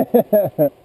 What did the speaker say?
Ha ha ha ha.